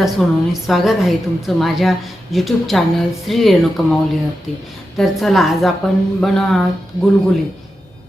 सुचित्रा सोनवणे स्वागत आहे तुमचं माझ्या यूट्यूब चॅनल श्री रेणुका माऊलीवरती तर चला आज आपण बनवा गुलगुले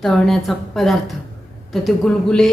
तळण्याचा पदार्थ. तर ते गुलगुले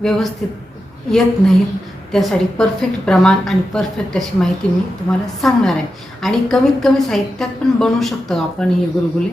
व्यवस्थित येत नाहीत त्यासाठी परफेक्ट प्रमाण आणि परफेक्ट अशी माहिती मी तुम्हाला सांगणार आहे. आणि कमीत कमी साहित्यात पण बनवू शकतो आपण हे गुलगुले.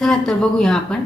चला तर बघूया आपण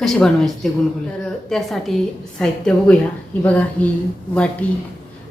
कसे बनवायचे ते गुलगुले. तर त्यासाठी साहित्य बघूया. ही बघा ही वाटी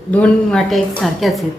दोन वाट्या एक सारख्याच आहेत.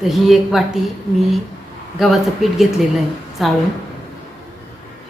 तर ही एक वाटी मी गव्हाचं पीठ घेतलेलं आहे चाळून.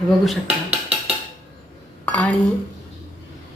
हे बघू शकता. आणि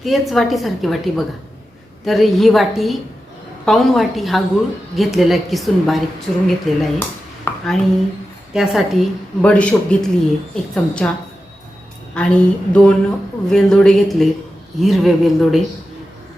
तेच वाटीसारखी वाटी बघा. तर ही वाटी पाऊन वाटी हा गूळ घेतलेला आहे किसून बारीक चिरून घेतलेला आहे. आणि त्यासाठी बडीशोप घेतली आहे एक चमचा. आणि दोन वेलदोडे घेतले हिरवे वेलदोडे.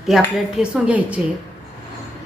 ते आपल्याला ठेसून घ्यायचे. आहेत.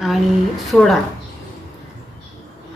आणि सोडा.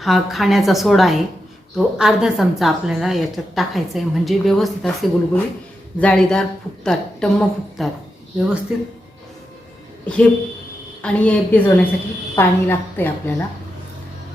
हा खाण्याचा सोडा आहे. तो अर्धा चमचा आपल्याला याच्यात टाकायचा आहे. म्हणजे व्यवस्थित असे गुलगुली जाळीदार फुगतात टम्म फुगतात. व्यवस्थित हे आणि हे भिजवण्यासाठी पाणी लागतं आहे आपल्याला.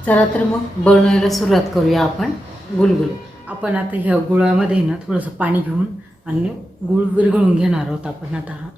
चला तर मग बनवायला सुरुवात करूया आपण गुलगुले. आपण आता ह्या गुळामध्ये ना थोडंसं पाणी घेऊन आणि गुळ विरघळून घेणार आहोत आपण आता हा.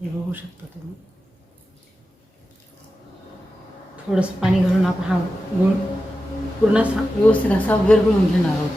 हे बघू शकता तुम्ही. थोडंसं पाणी घालून आपण हा गुळ पूर्ण असा व्यवस्थित असा विरघळून घेणार आहोत.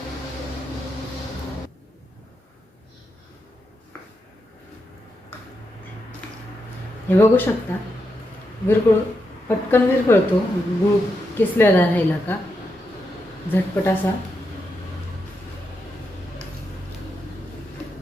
हे बघू शकता विरघळ पटकन विरघळतो गुळ किसलेला राहिला का? झटपट असा.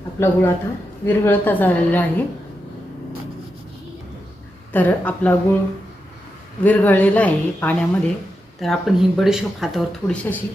आपला गुळ आता विरगळताच आलेला आहे. तर आपला गुळ विरघळलेलं आहे पाण्यामध्ये तर आपण ही बडीशोप हातावर थोडीशी अशी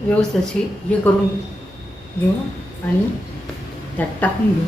व्यवस्थित अशी हे करून घेऊ आणि त्यात टाकून घेऊ.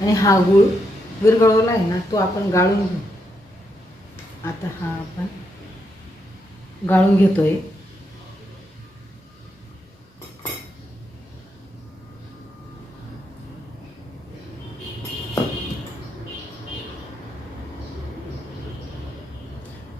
आणि हा गूळ विरघळवला आहे ना तो आपण गाळून घेऊ. आता हा आपण गाळून घेतोय.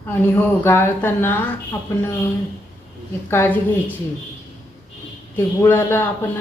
आणि हो गाळताना आपण एक काळजी घ्यायची. ते गुळाला आपण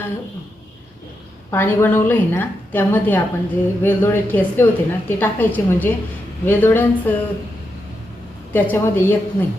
पाणी बनवलं आहे ना त्यामध्ये आपण जे वेलदोडे ठेचले होते ना ते टाकायचे. म्हणजे वेलदोड्यांचं त्याच्यामध्ये येत नाही.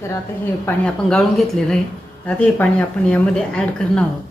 तर आता हे पाणी आपण गाळून घेतलेलं आहे. आता हे पाणी आपण यामध्ये ॲड करणार आहोत.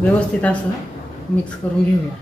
व्यवस्थित असं मिक्स करून घेऊया.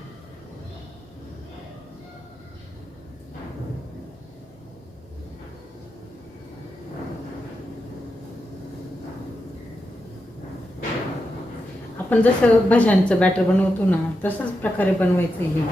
आपण जसं भज्यांचं बॅटर बनवतो ना तसंच प्रकारे बनवायचं हे.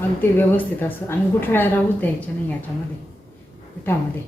अगदी व्यवस्थित असं आणि गुठळ्या राहूच द्यायच्या नाही याच्यामध्ये पिठामध्ये.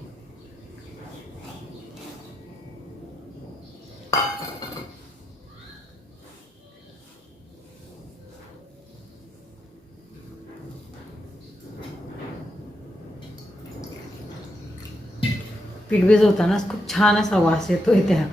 पीठ भिजवतानाच खूप छान असा वास येतोय त्या.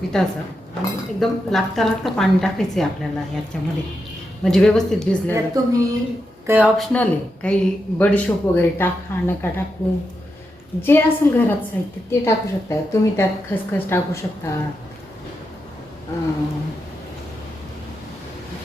पिठाचं आणि एकदम लागता लागता पाणी टाकायचं आहे आपल्याला याच्यामध्ये. म्हणजे व्यवस्थित भिजल्या तुम्ही काही ऑप्शनल आहे? काही बडीशोप वगैरे टाका नका टाकू. जे असेल घरात साहित्य ते टाकू शकता. तुम्ही त्यात खसखस टाकू शकता.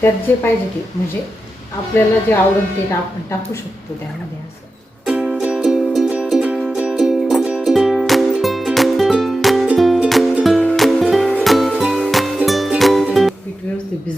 त्यात जे पाहिजे ते. म्हणजे आपल्याला जे आवडेल ते आपण टाकू शकतो त्यामध्ये असं.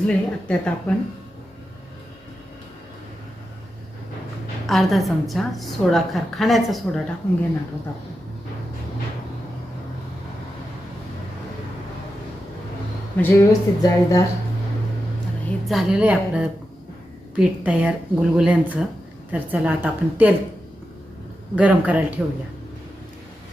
भिजले त्यात आपण अर्धा चमचा सोडा खार खाण्याचा सोडा टाकून घेणार आहोत आपण. म्हणजे व्यवस्थित जाळीदार. हे झालेलं आहे आपलं पीठ तयार गुलगुल्यांचं. तर चला आता आपण तेल गरम करायला ठेवूया.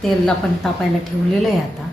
तेल आपण तापायला ठेवलेलं आहे आता.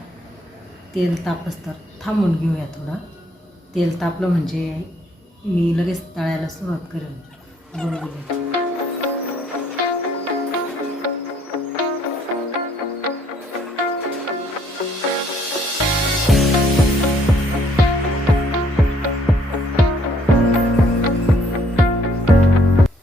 तेल तापस तर थांबून घेऊया थोडं. तेल तापलं म्हणजे मी लगेच तळायला सुरुवात करेन. गुलगुले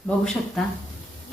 बघू शकता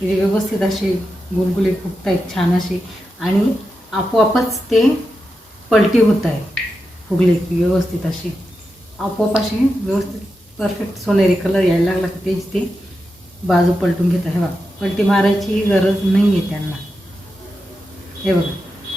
की व्यवस्थित असे गुलगुले फुगतायत छान असे. आणि आपोआपच ते पलटी होत आहे. फुगले की व्यवस्थित अशी आपोआप अशी व्यवस्थित परफेक्ट सोनेरी कलर यायला लागला की तेच ते बाजू पलटून घेत. आहे बघा पलटी मारायची गरज नाही आहे त्यांना. हे बघा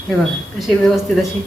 हे बघा कसे व्यवस्थित असे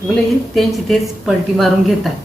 फुगले त्यांची तेच पलटी मारून घेतात.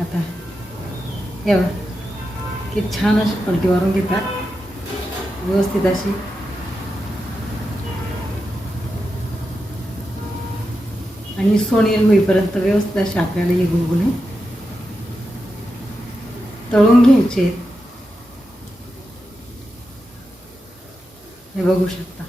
आता हे बघा किती छान अशी पलटी मारून घेतात. व्यवस्थित अशी आणि सोनेल होईपर्यंत व्यवस्थित असे आपल्याला हे गुलगुले तळून घ्यायचे. हे बघू शकता.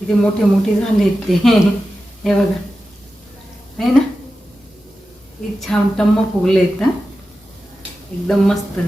किती मोठे मोठे झाले ते. हे बघा. आहे ना? किती छान टम्म फुगले आहेत एकदम मस्त.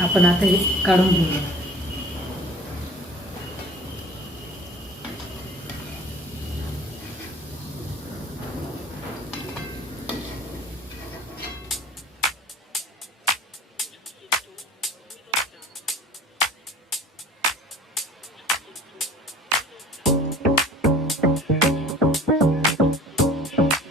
आपण आता हे काढून घेऊया.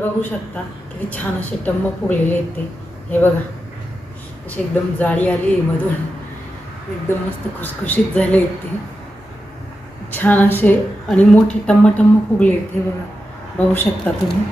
बघू शकता किती छान असे टम्म फुगलेले आहेत ते. हे बघा अशी एकदम जाळी आली आहे मधून. एकदम मस्त खुसखुशीत झाले आहेत ते. छान असे आणि मोठे टम्म टम्म फुगले आहेत हे बघा. बघू शकता तुम्ही.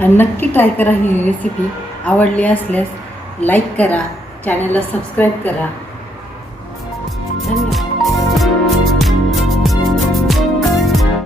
आणि नक्की ट्राय करा ही रेसिपी आवडली असल्यास लाईक करा चॅनलला सबस्क्राईब करा.